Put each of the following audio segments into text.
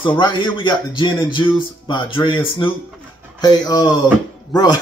So right here we got the Gin and Juice by Dre and Snoop. Hey, uh, bro,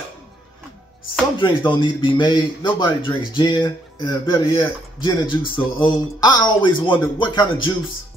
some drinks don't need to be made. Nobody drinks gin. And better yet, gin and juice so old. I always wondered what kind of juice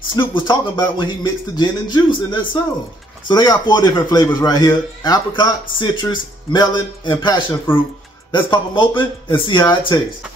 Snoop was talking about when he mixed the gin and juice in that song. So they got four different flavors right here. Apricot, citrus, melon, and passion fruit. Let's pop them open and see how it tastes.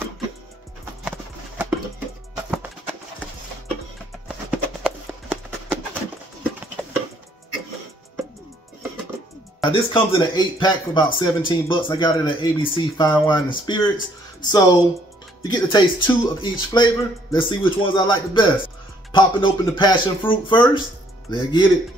Now this comes in an eight pack for about 17 bucks. I got it at ABC Fine Wine and Spirits. So you get to taste two of each flavor. Let's see which ones I like the best. Popping open the passion fruit first. Let's get it.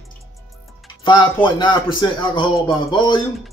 5.9% alcohol by volume.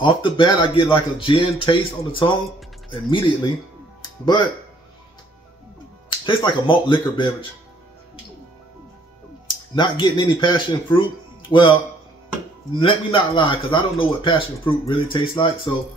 Off the bat, I get like a gin taste on the tongue immediately, but Tastes like a malt liquor beverage. Not getting any passion fruit. Well, let me not lie, because I don't know what passion fruit really tastes like, so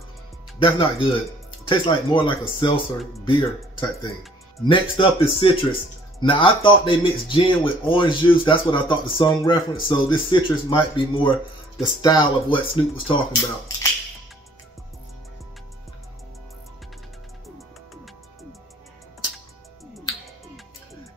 that's not good. Tastes like more like a seltzer beer type thing. Next up is citrus. Now I thought they mixed gin with orange juice. That's what I thought the song referenced. So this citrus might be more the style of what Snoop was talking about.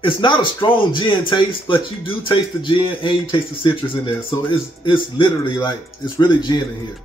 It's not a strong gin taste, but you do taste the gin and you taste the citrus in there. So it's it's literally like it's really gin in here.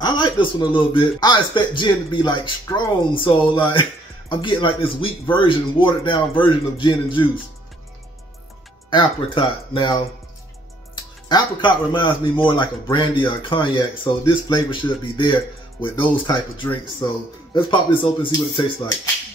I like this one a little bit. I expect gin to be like strong, so like I'm getting like this weak version, watered down version of gin and juice. Apricot. Now, apricot reminds me more like a brandy or a cognac, so this flavor should be there with those type of drinks. So let's pop this open and see what it tastes like.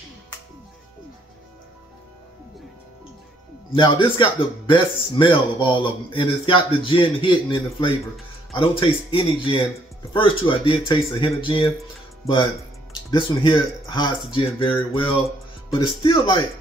Now this got the best smell of all of them and it's got the gin hidden in the flavor. I don't taste any gin. The first two I did taste a hint of gin, but this one here hides the gin very well, but it's still like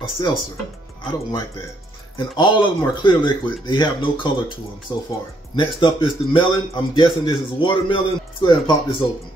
a seltzer. I don't like that. And all of them are clear liquid. They have no color to them so far. Next up is the melon. I'm guessing this is watermelon. Let's go ahead and pop this open.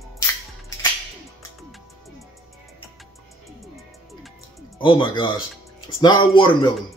Oh my gosh. It's not a watermelon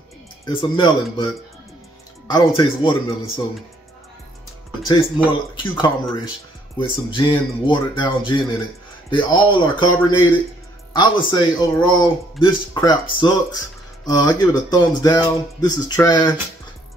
it's a melon, but I don't taste watermelon, so it tastes more like cucumber-ish with some gin, watered down gin in it. They all are carbonated. I would say overall, this crap sucks. Uh, I give it a thumbs down. This is trash.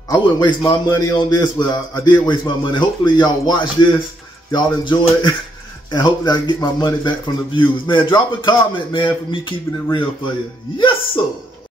I wouldn't waste my money on this, but I, I did waste my money. Hopefully y'all watch this, y'all enjoy it, and hopefully I can get my money back from the views. Man, drop a comment, man, for me keeping it real for you. Yes, sir.